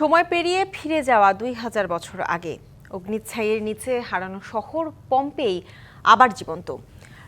সময় পেরিয়ে ফিরে যাওয়া দুই হাজার বছর আগে। অগ্নিচ্ছাইয়ের নিচে হারানো শহর পম্পেই আবার জীবন্ত।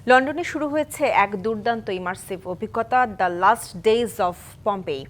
লন্ডনে শুরু হয়েছে এক দুর্দান্ত ইমার্সিভ অভিজ্ঞতা, the last days of Pompeii,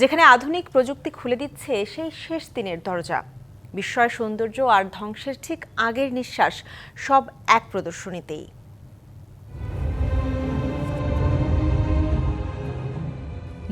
যেখানে আধুনিক প্রযুক্তি খুলে দিচ্ছে সেই শেষ দিনের দরজা। বিস্ময়, সৌন্দর্য আর ধ্বংসের ঠিক আগের নিঃশ্বাস সব এক প্রদর্শনীতেই।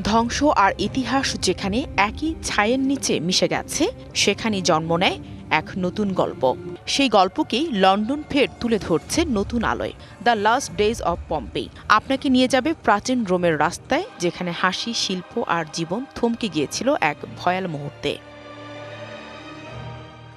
ধ্বংস আর ইতিহাস যেখানে একই ছায়ের নিচে মিশে গেছে সেখানে জন্ম নেয় এক নতুন গল্প। সেই গল্পকেই লন্ডন ফের তুলে ধরছে নতুন আলোয়। The last days of Pompeii. আপনাকে নিয়ে যাবে প্রাচীন রোমের রাস্তায়, যেখানে হাসি, শিল্প আর জীবন থমকে গিয়েছিল এক ভয়াল মুহূর্তে।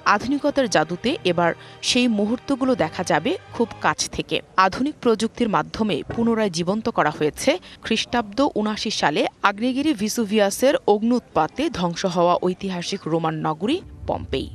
আধুনিকতার জাদুতে এবার সেই মুহূর্তগুলো দেখা যাবে খুব কাছ থেকে। আধুনিক প্রযুক্তির মাধ্যমে পুনরায় জীবন্ত করা হয়েছে খ্রিস্টাব্দ উনাশি সালে আগ্নেয়গিরি ভিসুভিয়াসের অগ্নুৎপাতে ধ্বংস হওয়া ঐতিহাসিক রোমান নগরী পম্পেই।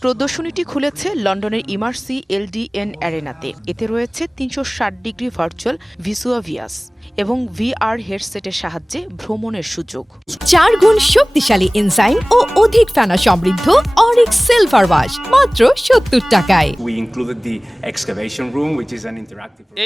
প্রদর্শনীটি খুলেছে লন্ডনের ইমার্সি এলডিএন অ্যারেনাতে। এতে রয়েছে তিনশো ষাট ডিগ্রি ভার্চুয়াল ভিসুয়াভিয়াস। এবং ভিআর হেডসেটের সাহায্যে ভ্রমণের সুযোগ। চার গুণ শক্তিশালী এনজাইম ও অধিক ফেনা সমৃদ্ধ অরিক সিলভার ওয়াশ মাত্র সত্তর টাকায়।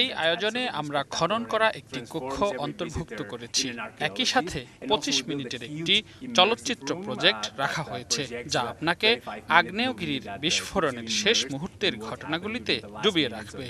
এই আয়োজনে আমরা খনন করা একটি কক্ষ অন্তর্ভুক্ত করেছি। একই সাথে পঁচিশ মিনিটের একটি চলচ্চিত্র প্রজেক্ট রাখা হয়েছে যা আপনাকে আগ্নেয়গিরির বিস্ফোরণের শেষ মুহূর্তের ঘটনাগুলিতে ডুবিয়ে রাখবে.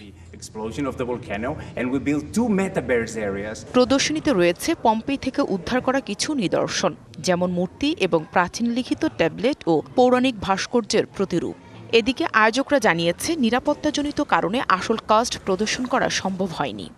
প্রদর্শনীতে রয়েছে পম্পে থেকে উদ্ধার করা কিছু নিদর্শন যেমন মূর্তি এবং প্রাচীন লিখিত ট্যাবলেট ও পৌরাণিক ভাস্কর্যের প্রতিরূপ এদিকে আয়োজকরা জানিয়েছে নিরাপত্তাজনিত কারণে আসল কাস্ট প্রদর্শন করা সম্ভব হয়নি।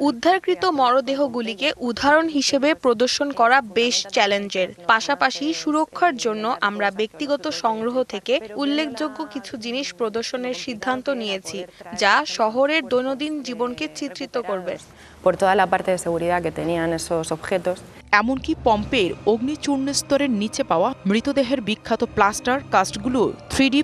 উদ্ধারকৃত মরদেহগুলিকে উদাহরণ হিসেবে প্রদর্শন করা বেশ চ্যালেঞ্জের। পাশাপাশি সুরক্ষার জন্য আমরা ব্যক্তিগত সংগ্রহ থেকে উল্লেখযোগ্য কিছু জিনিস প্রদর্শনের সিদ্ধান্ত নিয়েছি যা শহরের দৈনন্দিন জীবনকে চিত্রিত করবে। Por toda la parte de seguridad que tenían esos objetos. এমনকি পম্পের অগ্নিচূর্ণ স্তরের নিচে পাওয়া মৃতদেহের বিখ্যাত প্লাস্টার কাস্টগুলো থ্রি ডি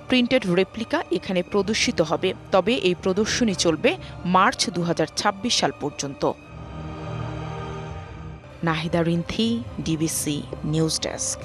প্রিন্টেড রেপ্লিকা এখানে প্রদর্শিত হবে। তবে এই প্রদর্শনী চলবে মার্চ দু হাজার ছাব্বিশ সাল পর্যন্ত। Nahida Rinthi, DBC news desk.